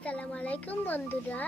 আসসালামু আলাইকুম বন্ধুরা।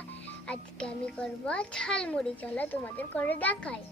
আজকে আমি করব ঝালমুড়ি। চলো তোমাদের করে দেখাই।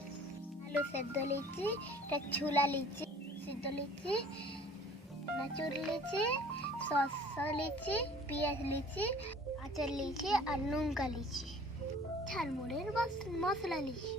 আলু সেদ্ধ লিচি, একটা ছোলা লিচি, সিদ্ধ লিচি, নাচুর লিচি শসা লিচি, পেঁয়াজ লিচি, আচার লিচি আর নুনকা লিচি। ঝালমুড়ির মশলা লিচি।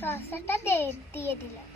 শসাটা দিয়ে দিলাম।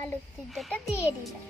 আলু সিদ্ধটা দিয়ে দিলাম।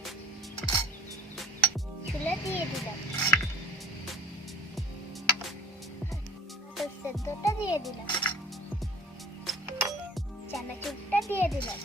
সেদ্ধটা দিয়ে দিলাম চানাচুরটা দিয়ে দিলাম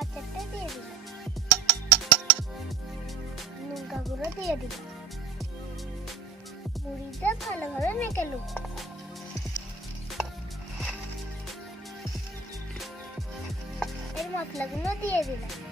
আচারটা দিয়ে দিলাম লঙ্কা গুঁড়ো দিয়ে দিলাম মুড়িটা ভালোভাবে মেখে নেব মশলাগুলো দিয়ে দিলাম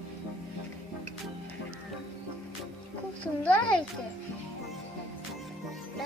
সুন্দর হয়েছে।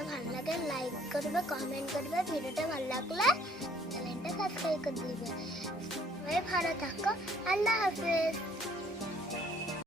ভালো লাগে লাইক করবে কমেন্ট করবে, ভিডিওটা ভালো লাগলে চ্যানেলটা সাবস্ক্রাইব করে দিবে। ভালো থাকো, আল্লাহ হাফেজ।